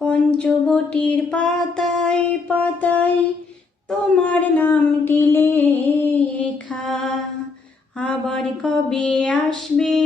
পঞ্চবটির পাতায় পাতায় তোমার নামটি লেখা। আবার কবে আসবে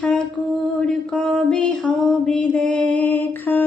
ঠাকুর, কবে হবে দেখা?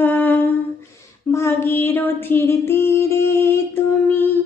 ভাগীরথীর তীরে তুমি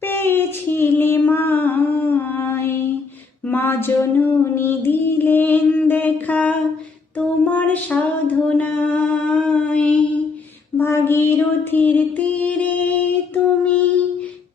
পেয়েছিলে মায়। মা জননী দিলেন দেখা তোমার সাধনায়। ভাগীরথীর তীরে তুমি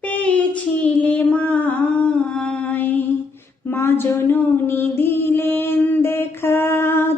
পেয়েছিলে মায়। মা জননী দিলেন দেখা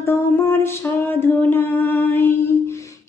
তোমার সাধনায়।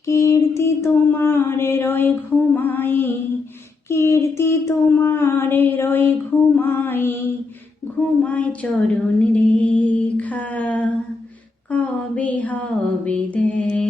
কীর্তি তোমার রয় ঘুমাই কীর্তি তোমার রয় ঘুমাই ঘুমাই চরণ রেখা, কবে হবে দেখা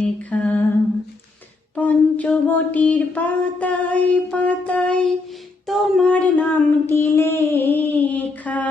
পঞ্চবটির পাতায় পাতায় তোমার নামটি লেখা।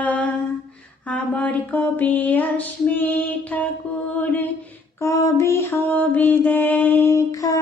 আবার কবে আসবে ঠাকুর, কবে হবে দেখা?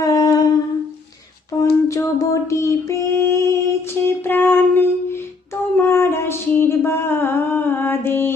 পঞ্চবটি পেয়েছে প্রাণ, তোমার আশীর্বাদে।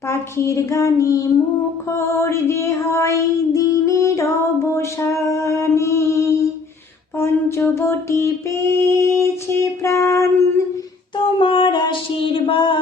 পাখির গানে মুখর যে হয় দিনের অবসানে। পঞ্চবটি পেয়েছে প্রাণ, তোমার আশীর্বাদে।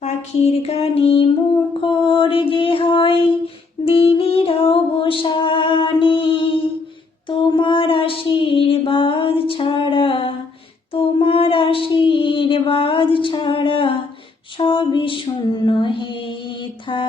পাখির গানে মুখর যে হয়, দিনের অবসানে। তোমার আশীর্বাদ ছাড়া, তোমার আশীর্বাদ ছাড়া সবই শূন্য হেথা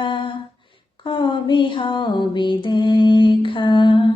কবে হবে দেখা?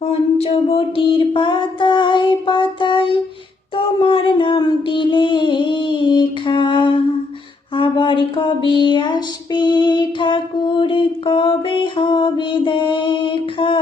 পঞ্চবটির পাতায় পাতায় তোমার নামটি লেখা। আবার কবে আসবে ঠাকুর, কবে হবে দেখা।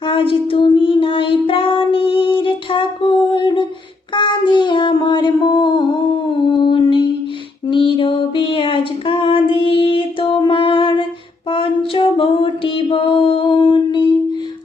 আজ তুমি নাই প্রাণীর ঠাকুর, কাঁদে আমার মন। নীরবে আজ কাঁদে তোমার পঞ্চবটি বন।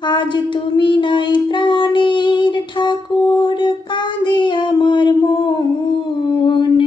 আজ তুমি নাই প্রাণের ঠাকুর, কাঁদে আমার মন।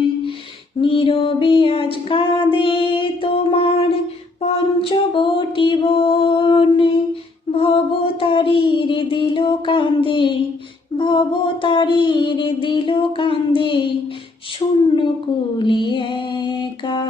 নীরবে আজ কাঁদে তোমার পঞ্চবটি বন। ভবতারীর দিল কান্দে ভবতারীর দিল কান্দে শূন্য কুলি একা।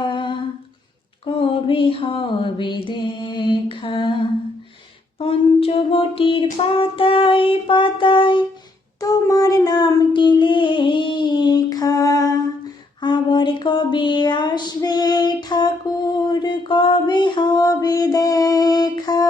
কবে হবে দেখা? পঞ্চবটির পাতায় পাতায় তোমার নামটি লেখা? আবার কবে আসবে ঠাকুর? কবে হবে দেখা?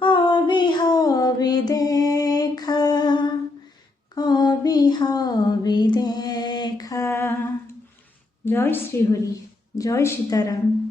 কবে হবে দেখা? কবে হবে দেখা? জয় শ্রীহরি, জয় সীতারাম।